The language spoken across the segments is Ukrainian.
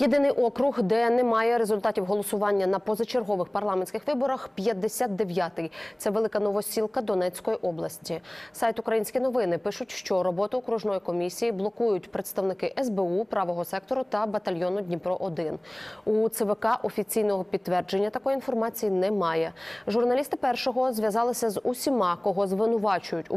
Єдиний округ, де немає результатів голосування на позачергових парламентських виборах, 59-й. Це велика новосілка Донецької області. Сайт Українські новини пишуть, що роботу окружної комісії блокують представники СБУ, правого сектору та батальйону Дніпро 1 У ЦВК офіційного підтвердження такої інформації немає. Журналісти першого зв'язалися з усіма, кого звинувачують у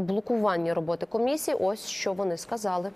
блокуванні роботи комісії. Ось що вони сказали.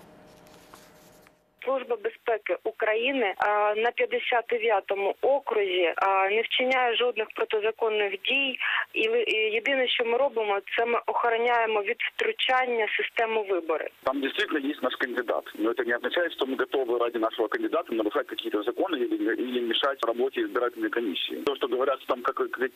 Служба безпеки України а, на 59-му окрузі а, не вчиняє жодних протизаконних дій, і ви- і єдине, що ми робимо, це ми охороняємо від втручання систему вибори. Там действительно есть наш кандидат. Но это не означает, что мы готовы ради нашего кандидата нарушать какие-то законы или, или мешать работе избирательной комиссии. То, что говорят, что там как, как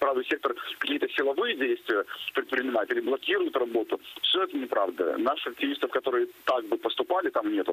правый сектор какие-то силовые действия предпринимает или блокирует работу, все это неправда. Наших активистов, которые так бы поступали, там нету.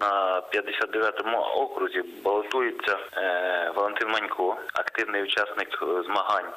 На 59-му окрузі балотується е, Валентин Манько, активний учасник змагань,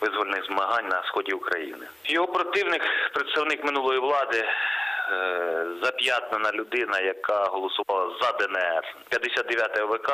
визвольних змагань на сході України. Його противник, представник минулої влади, е, зап'ятнена людина, яка голосувала за ДНР. 59 ОВК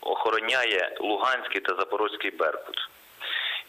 охороняє Луганський та Запорозький Беркут.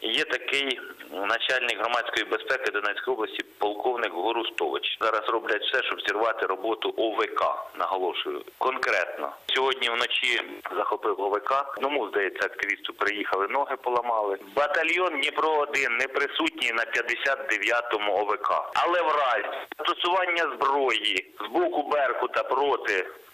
Є такий начальник громадської безпеки Донецької області, полковник Горустович. Зараз роблять все, щоб зірвати роботу ОВК. Наголошую конкретно. Сьогодні вночі захопив ОВК. Одному здається, активісту приїхали, ноги поламали. Батальйон Дніпро 1 не присутній на 59-му ОВК. Але в разі застосування зброї з боку Беркута проти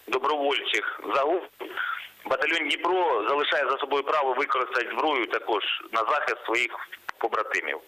добровольчих загуб. Батальйон Дніпро залишає за собою право використати зброю також на захист своїх побратимів.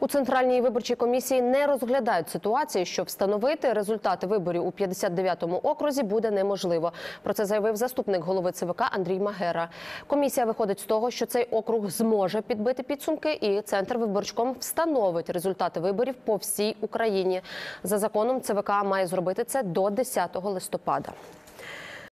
У центральній виборчій комісії не розглядають ситуації, що встановити результати виборів у 59-му окрузі буде неможливо. Про це заявив заступник голови ЦВК Андрій Магера. Комісія виходить з того, що цей округ зможе підбити підсумки, і центр виборчком встановить результати виборів по всій Україні. За законом ЦВК має зробити це до 10 листопада.